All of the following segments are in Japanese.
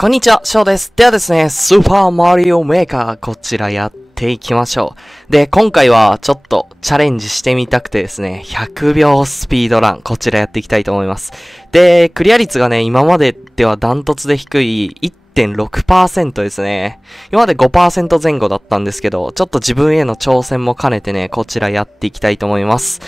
こんにちは、翔です。ではですね、スーパーマリオメーカー、こちらやっていきましょう。で、今回はちょっとチャレンジしてみたくてですね、100秒スピードラン、こちらやっていきたいと思います。で、クリア率がね、今までではダントツで低い1.6%ですね。今まで5%前後だったんですけど、ちょっと自分への挑戦も兼ねてね、こちらやっていきたいと思います。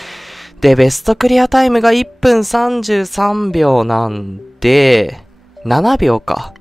で、ベストクリアタイムが1分33秒なんで、7秒か。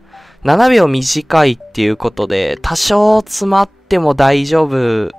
7秒短いっていうことで、多少詰まっても大丈夫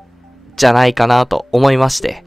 じゃないかなと思いまして。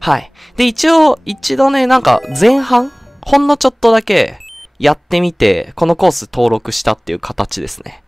はい。で、一応、一度ね、なんか前半ほんのちょっとだけやってみて、このコース登録したっていう形ですね。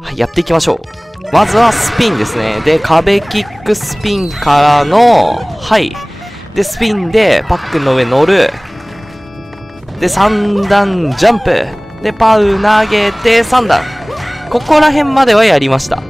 はい、やっていきましょう。まずはスピンですね。で、壁キックスピンからの、はい。で、スピンでパックンの上乗る。で、3段ジャンプ。で、パウ投げて3段。ここら辺まではやりました。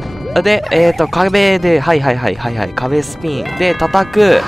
で、えっ、ー、と、壁で、はいはいはいはいはい、壁スピンで叩く。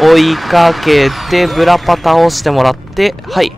追いかけて、ブラパ倒してもらって、はい。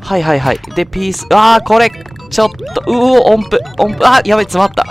はいはいはい。で、ピース、あー、これ、ちょっと、うお、音符、音符、あ、やべ、詰まった。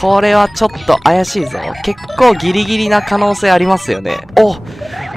これはちょっと怪しいぞ。結構ギリギリな可能性ありますよね。お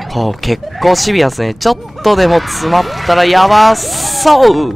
ほう、結構シビアですね。ちょっとでも詰まったらやばそう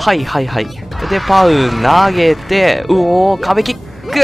はいはいはい。で、パウ投げて、うおー、壁キック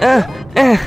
うん、うん。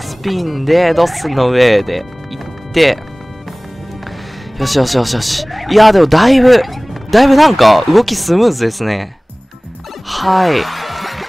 スピンで、ドスの上で行って、よしよしよしよし。いやでもだいぶ、だいぶなんか動きスムーズですね。はい。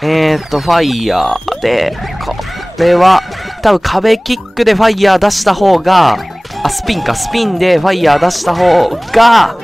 えーっと、ファイヤーで、これは、多分壁キックでファイヤー出した方が、あ、スピンか、スピンでファイヤー出した方が、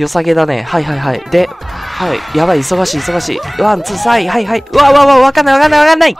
良さげだね。はいはいはい。で、はい。やばい、忙しい、忙しい。 one, two, サイ、はいはい。うわうわうわ、わかんない、わかんない、わかんない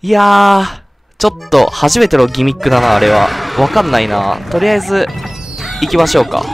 いやー、ちょっと、初めてのギミックだな、あれは。わかんないな。とりあえず、行きましょうか。だか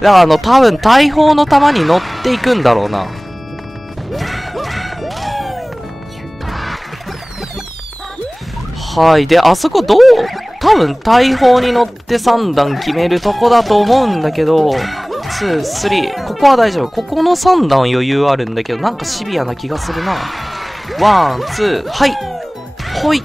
ら、あの、多分、大砲の弾に乗っていくんだろうな。はい。で、あそこどう、多分大砲に乗って3段決めるとこだと思うんだけど、2、3、ここは大丈夫。ここの3段余裕あるんだけど、なんかシビアな気がするな。 one, two, はい。ほい。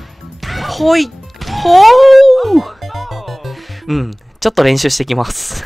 ほい。ほーうん。ちょっと練習してきます。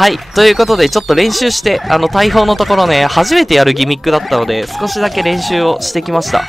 はい。ということで、ちょっと練習して、あの、大砲のところね、初めてやるギミックだったので、少しだけ練習をしてきました。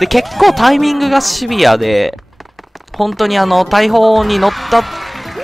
で、結構タイミングがシビアで、本当にあの、大砲に乗った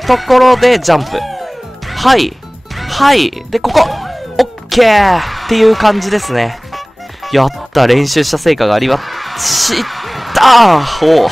ところでジャンプ。はい。はい。で、ここ。オッケーっていう感じですね。やった。練習した成果がありましたお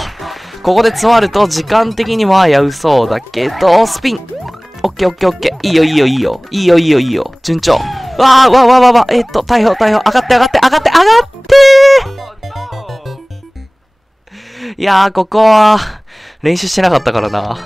ここで詰まると時間的にも危うそうだけど、スピン。オッケーオッケーオッケー。いいよいいよいいよ。いいよいいよいいよ。順調。わーわーわーわーわー。えー、っと、大砲大砲。上がって上がって上がって上がっていやー、ここは、練習してなかったからな。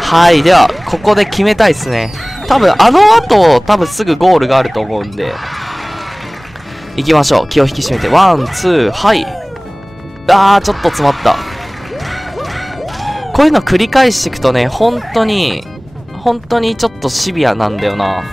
はい。では、ここで決めたいですね。多分、あの後、多分すぐゴールがあると思うんで。行きましょう。気を引き締めて。 one, two, はい。あー、ちょっと詰まった。こういうの繰り返していくとね、本当に、本当にちょっとシビアなんだよな。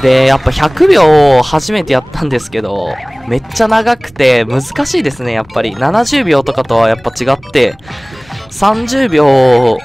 で、やっぱ100秒を初めてやったんですけど、めっちゃ長くて難しいですね、やっぱり。70秒とかとはやっぱ違って、30秒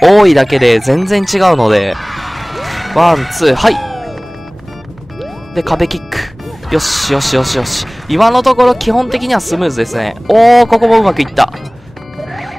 多いだけで全然違うので、 one, two, はい。で、壁キック。よし、よし、よし、よし。今のところ基本的にはスムーズですね。おー、ここもうまくいった。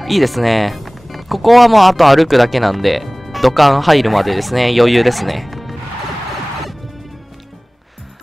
いいですね。ここはもうあと歩くだけなんで、土管入るまでですね、余裕ですね。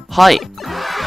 はい。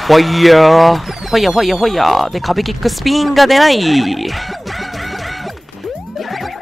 ファイヤー。ファイヤー、ファイヤー、ファイヤー。で、壁キックスピンが出ない。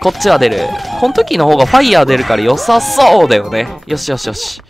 こっちは出る。この時の方がファイヤー出るから良さそうだよね。よしよしよし。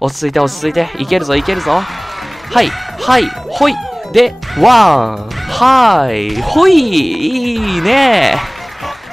落ち着いて落ち着いて。いけるぞいけるぞ。はい。はい。ほい。で、ワン。はい。ほい。いいね。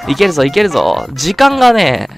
いけるぞいけるぞ。時間がね、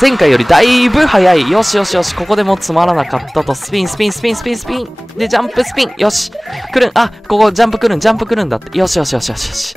前回よりだいぶ早い。よしよしよし。ここでもつまらなかったと。スピンスピンスピンスピンスピン。で、ジャンプスピン。よし。来るん。あ、ここジャンプ来るん。ジャンプ来るんだって。よしよしよしよしよし。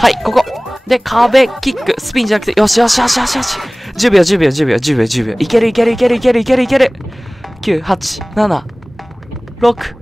はい、ここ。で、壁、キック、スピンじゃなくて、よしよしよしよしよし。10秒、10秒、10秒、10秒、10秒。いけるいけるいけるいけるいけるいける。9、8、7、6。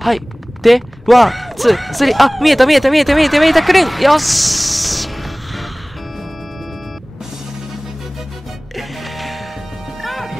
はい。で、 one, two, three。あ、見えた見えた見えた見えた見えた、くるん。よし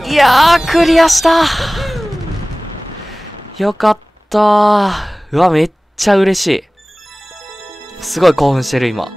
いやー、クリアしたよかった。うわ、めっちゃ嬉しい。すごい興奮してる、今。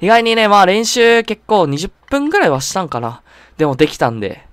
意外にね、まあ練習結構20分ぐらいはしたんかな。でもできたんで。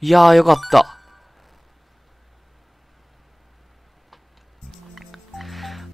いやーよかった。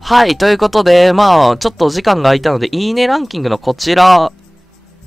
はい、ということで、まあ、ちょっと時間が空いたので、いいねランキングのこちら、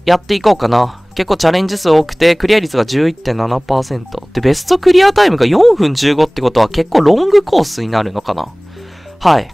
やっていこうかな。結構チャレンジ数多くて、クリア率が11.7%。で、ベストクリアタイムが4分15ってことは結構ロングコースになるのかな。はい。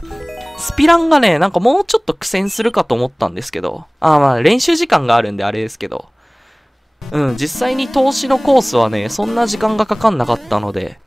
スピランがね、なんかもうちょっと苦戦するかと思ったんですけど、あまあ練習時間があるんであれですけど、うん、実際に投資のコースはね、そんな時間がかかんなかったので、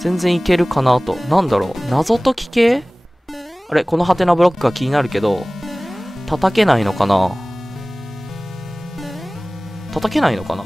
全然いけるかなと。なんだろう、謎解き系？あれ、このハテナブロックが気になるけど、叩けないのかな？叩けないのかな？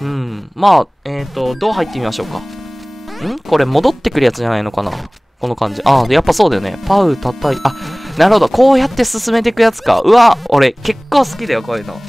うん。まあ、えっ、ー、と、どう入ってみましょうか。ん？これ戻ってくるやつじゃないのかな？この感じ。ああ、やっぱそうだよね。パウ叩い、あ、なるほど。こうやって進めていくやつか。うわ、俺結構好きだよ、こういうの。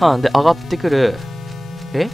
はんで、上がってくる。え？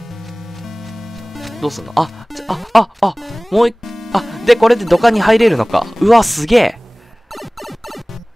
どうすんの？あ、あ、あ、あ、もう一、あ、で、これで土管に入れるのか。うわ、すげえ。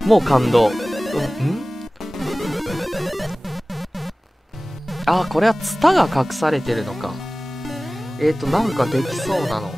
もう感動。うん、あ、これはツタが隠されてるのか。えっ、ー、と、なんかできそうなの。ん？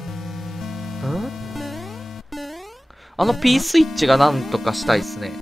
あの P スイッチがなんとかしたいっすね。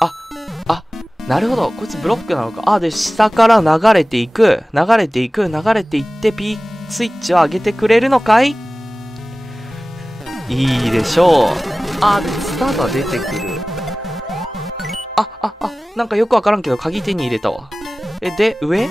あ、あ、なるほど。こいつブロックなのか。あ、で、下から流れていく。流れていく。流れていって P スイッチを上げてくれるのかい？いいでしょう。あ、で、ツタが出てくる。あ、あ、あ、なんかよくわからんけど鍵手に入れたわ。え、で、上？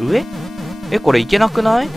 上？え、これいけなくない？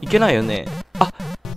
いけないよね。あ、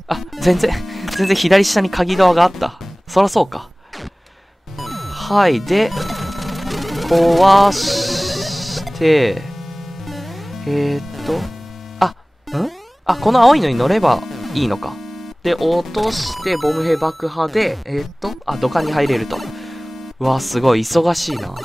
あ、全然、全然左下に鍵ドアがあった。そらそうか。はい、で、壊して、えー、っと、あ、ん？あ、この青いのに乗ればいいのか。で、落として、ボム兵爆破で、えー、っと、あ、土管に入れると。うわ、すごい、忙しいな。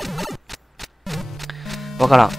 わからん。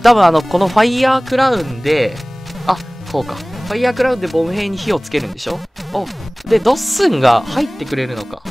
多分あの、このファイヤークラウンで、あ、そうか。ファイヤークラウンでボム兵に火をつけるんでしょ？お、で、ドッスンが入ってくれるのか。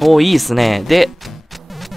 おいいっすね。で、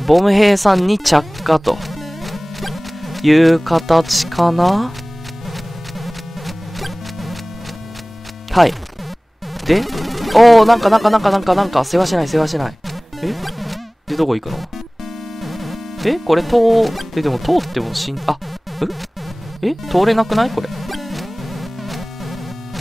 ボム兵さんに着火という形かな？はい。で、おー、なんかなんかなんかなんかなんか、世話しない世話しない。え？で、どこ行くの？え？これ通、え、でも通ってもしん、あ、え？え？通れなくない？これ。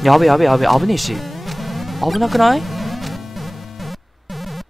やべやべやべ、危ねえし。危なくない？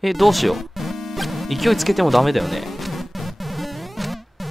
え、どうしよう。勢いつけてもダメだよね。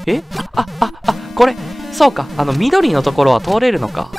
え？あ、あ、あ、これ、そうか。あの、緑のところは通れるのか。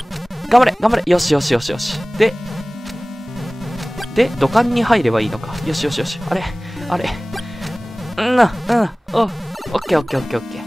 頑張れ、頑張れ。よしよしよしよし。で、で、土管に入ればいいのか。よしよしよし。あれあれうん、うん、お、オッケーオッケーオッケーオッケ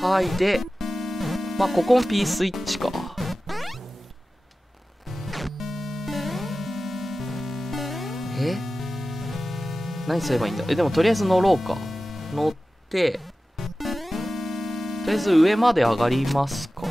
ー。はい、で、まあ、ここも P スイッチか。え？何すればいいんだ？え、でもとりあえず乗ろうか。乗って、とりあえず上まで上がりますか。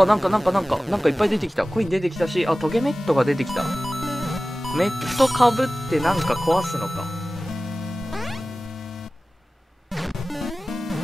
あ、なんかなんかなんか、なんかいっぱい出てきた。コイン出てきたし、あ、トゲメットが出てきた。メットかぶってなんか壊すのか。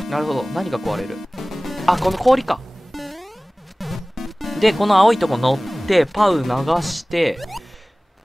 なるほど。何が壊れる？あ、この氷か。で、この青いとこ乗って、パウ流して、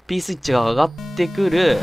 P スイッチが上がってくる。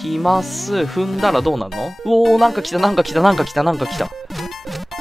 来ます。踏んだらどうなるの？うおー、なんか来た、なんか来た、なんか来た、なんか来た。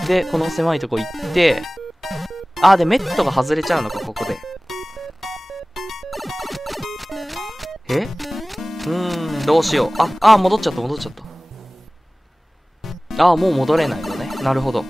で、この狭いとこ行って、あー、で、メットが外れちゃうのか、ここで。え？うーん、どうしよう。あ、あー、戻っちゃった、戻っちゃった。あー、もう戻れないのね。なるほど。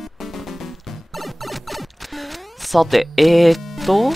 さて、えーっと、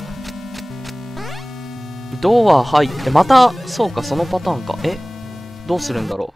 ドア入って、また、そうか、そのパターンか。え？どうするんだろ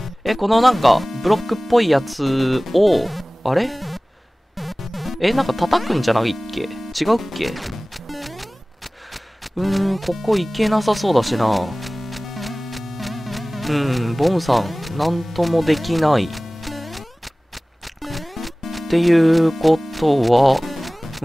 う。え、このなんか、ブロックっぽいやつを、あれ？え、なんか叩くんじゃないっけ？違うっけ？うーん、ここ行けなさそうだしな。うん、ボムさん、なんともできない。っていうことは、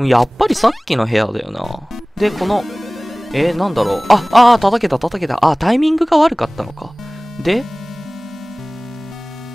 やっぱりさっきの部屋だよな。で、この、え、なんだろう。あ、あー、叩けた、叩けた。あ、タイミングが悪かったのか。で、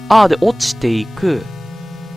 あーで落ちていく。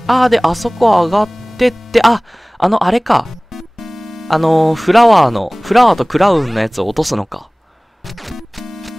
あーで、あそこ上がってって、あ、あの、あれか。あのー、フラワーの、フラワーとクラウンのやつを落とすのか。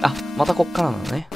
あ、またこっからなのね。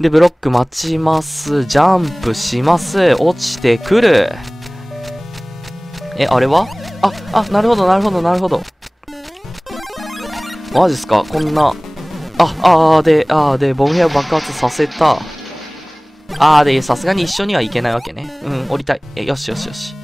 で、ブロック待ちます。ジャンプします。落ちてくる。え、あれは？あ、あ、なるほど、なるほど、なるほど。マジっすか？こんな。あ、あーで、あーで、ボムヘア爆発させた。あーで、さすがに一緒にはいけないわけね。うん、降りたい。え、よしよしよし。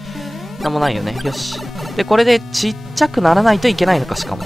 なんもないよね。よし。で、これでちっちゃくならないといけないのか、しかも。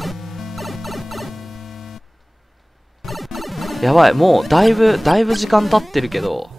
やばい、もう、だいぶ、だいぶ時間経ってるけど、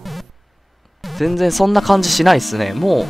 全然そんな感じしないっすね。も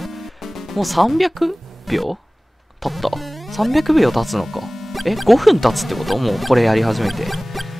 う、もう300秒？経った ?300 秒経つのか。え ?5 分経つってこと？もうこれやり始めて。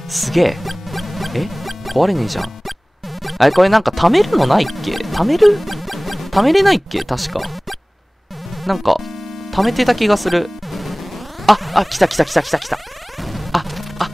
すげえ。え？壊れねえじゃん。あれこれなんか貯めるのないっけ？貯める？貯めれないっけ？確か。なんか、貯めてた気がする。あ、あ、来た来た来た来た来た。あ、あ、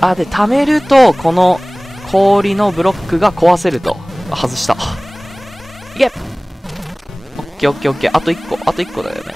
あ、で、貯めると、この氷のブロックが壊せると。外した。いけオッケーオッケーオッケー。あと1個、あと1個だよね。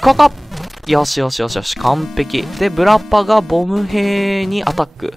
ここよしよしよしよし、完璧。で、ブラッパがボム兵にアタック。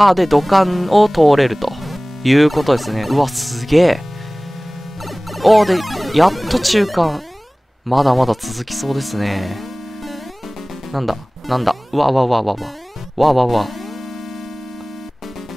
あ、で、土管を通れるということですね。うわ、すげえ。おー、で、やっと中間。まだまだ続きそうですね。なんだ？なんだ？うわわわわわ。わわわ。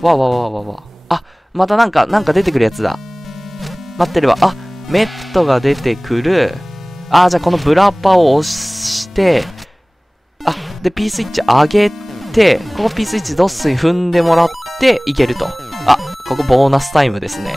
わわわわわ。あ、またなんか、なんか出てくるやつだ。待ってれば。あ、メットが出てくる。あ、じゃあこのブラッパを押して、あ、で、P スイッチ上げて、ここ P スイッチドッスに踏んでもらっていけると。あ、ここボーナスタイムですね。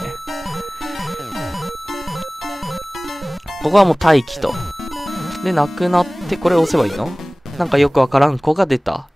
ここはもう待機と。で、なくなって、これ押せばいいの？なんかよくわからん子が出た。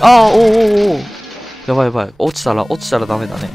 ああ、おおおおやばいやばい。落ちたら、落ちたらダメだね。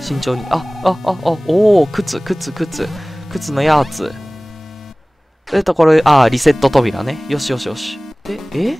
慎重に。あ、あ、あ、あ、おお靴、靴、靴。靴のやつ。えっと、これ、ああリセット扉ね。よしよしよし。で、え？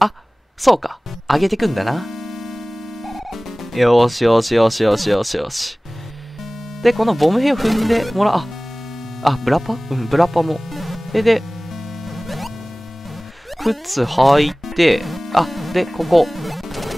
あ、そうか。上げてくんだな。よしよしよしよしよしよし。で、このボム兵を踏んでもらう。あ、あ、ブラパ？うん、ブラパも。で、で、靴履いて、あ、で、ここ、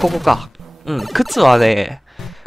ここか。うん、靴はね、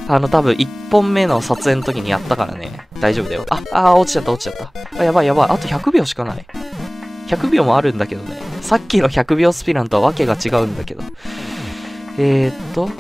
あの、多分1本目の撮影の時にやったからね、大丈夫だよ。あ、あ、落ちちゃった、落ちちゃった。あ、やばいやばい。あと100秒しかない。100秒もあるんだけどね。さっきの100秒スピランとはわけが違うんだけど。えーっと、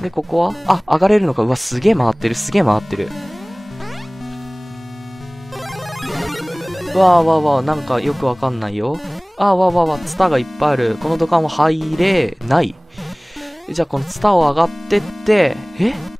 で、ここは？あ、上がれるのか。うわ、すげえ回ってる、すげえ回ってる。わーわーわー、なんかよくわかんないよ。あーわーわーわー、ツタがいっぱいある。この土管は入れない。じゃあこのツタを上がってって、え？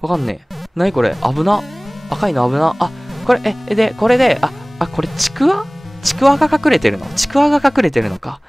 わかんねえ。なにこれ？危な？赤いの危な？あ、これ、え、で、これで、あ、あ、これちくわ？ちくわが隠れてるの？ちくわが隠れてるのか。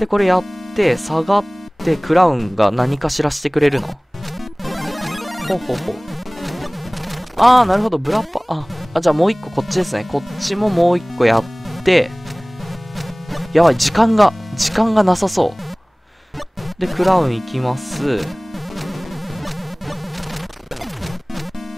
で、これやって、下がって、クラウンが何かしらしてくれるの？ほほほ。あー、なるほど、ブラッパ、あ、あ、じゃあもう一個こっちですね。こっちももう一個やって、やばい、時間が、時間がなさそう。で、クラウン行きます。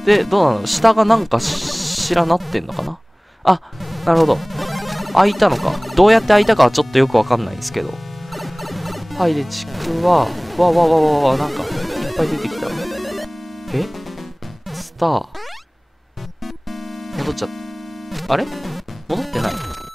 で、どうなの？下がなんかしらなってんのかな？あ、なるほど。開いたのか。どうやって開いたかはちょっとよくわかんないんですけど。はい、で、ちくわ、わわわわわ、なんか、いっぱい出てきた。え？スター。戻っちゃった。あれ？戻ってない。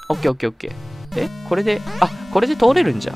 オッケーオッケーオッケー。え？これで、あ、これで通れるんじゃん。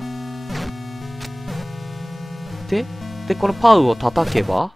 で、で、このパウを叩けば？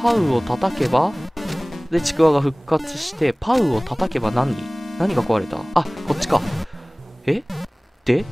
パウを叩けば、で、ちくわが復活して、パウを叩けば何？何が壊れた？あ、こっちか。え？で？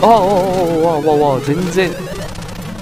ああ、ああ、ああ、ああ、全然、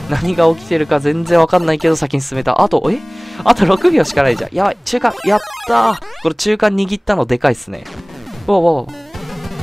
何が起きてるか全然わかんないけど先に進めた。あと、え？あと6秒しかないじゃん。やばい、中間、やったー。これ中間握ったのでかいっすね。うわわわ。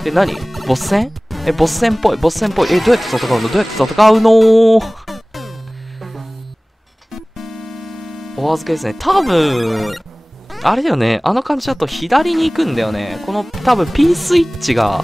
え、何？ボス戦え、ボス戦っぽい、ボス戦っぽい。え、どうやって戦うの？どうやって戦うのー？お預けですね。多分、あれだよね。あの感じだと左に行くんだよね。この多分 P スイッチが、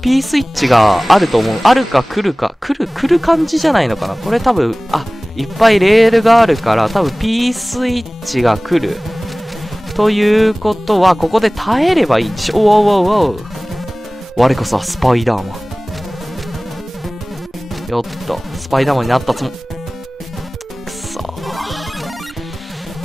P スイッチがあると思う。あるか来るか。来る、来る感じじゃないのかな。これ多分、あ、いっぱいレールがあるから、多分 P スイッチが来る。ということは、ここで耐えればいいんでしょ。おおおお我こそはスパイダーマン。よっと、スパイダーマンになったつも、く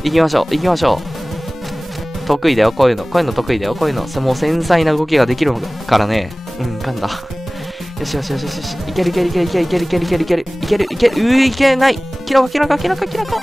行きましょう、行きましょう。得意だよ、こういうの。こういうの得意だよ、こういうの。もう繊細な動きができるからね。うん、噛んだ。よしよしよしよし。いけるいけるいけるいけるいけるいけるいけるいけるいけるいけるうーいけないキラかキラかキラかキラかは？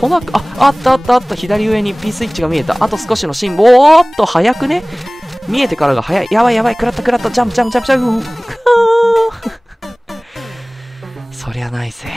このあ、あったあったあった左上に P スイッチが見えた。あと少しのシーン。おーっと早くね見えてからが早い。やばいやばい。食らった食らった。ジャンプジャンプジャンプジャンプ。そりゃないぜ。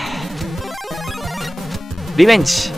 リベンジ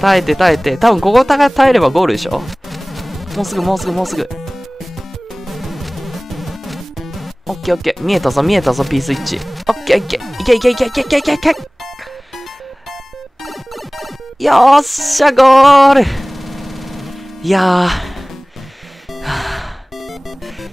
耐えて耐えて。多分ここが耐えればゴールでしょもうすぐもうすぐもうすぐ。オッケーオッケー。見えたぞ見えたぞ P スイッチ。オッケーオッケー。いけいけいけいけいけいけいけよーっしゃゴールいやー。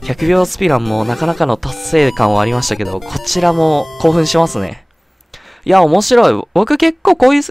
100秒スピランもなかなかの達成感はありましたけど、こちらも興奮しますね。いや、面白い。僕結構こういう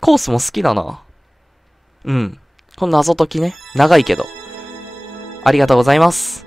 コースも好きだな。うん。この謎解きね。長いけど。ありがとうございます。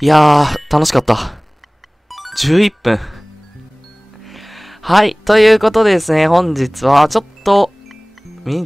いやー、楽しかった。11分。はい。ということでですね、本日はちょっと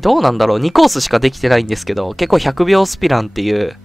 どうなんだろう ?2 コースしかできてないんですけど、結構100秒スピランっていう、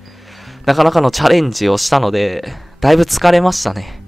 なかなかのチャレンジをしたので、だいぶ疲れましたね。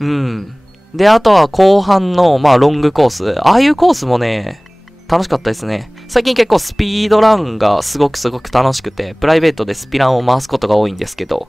うん。で、あとは後半の、まあ、ロングコース。ああいうコースもね、楽しかったですね。最近結構スピードランがすごくすごく楽しくて、プライベートでスピランを回すことが多いんですけど、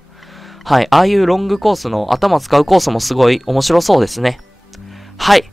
はい、ああいうロングコースの頭使うコースもすごい面白そうですね。はい。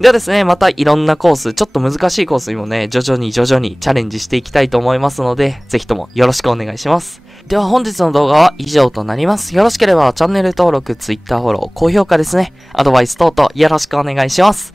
ではですね、またいろんなコース、ちょっと難しいコースにもね、徐々に徐々にチャレンジしていきたいと思いますので、ぜひともよろしくお願いします。では本日の動画は以上となります。よろしければチャンネル登録、ツイッターフォロー、高評価ですね、アドバイス等々よろしくお願いします。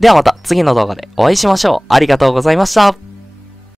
ではまた次の動画でお会いしましょう。ありがとうございました。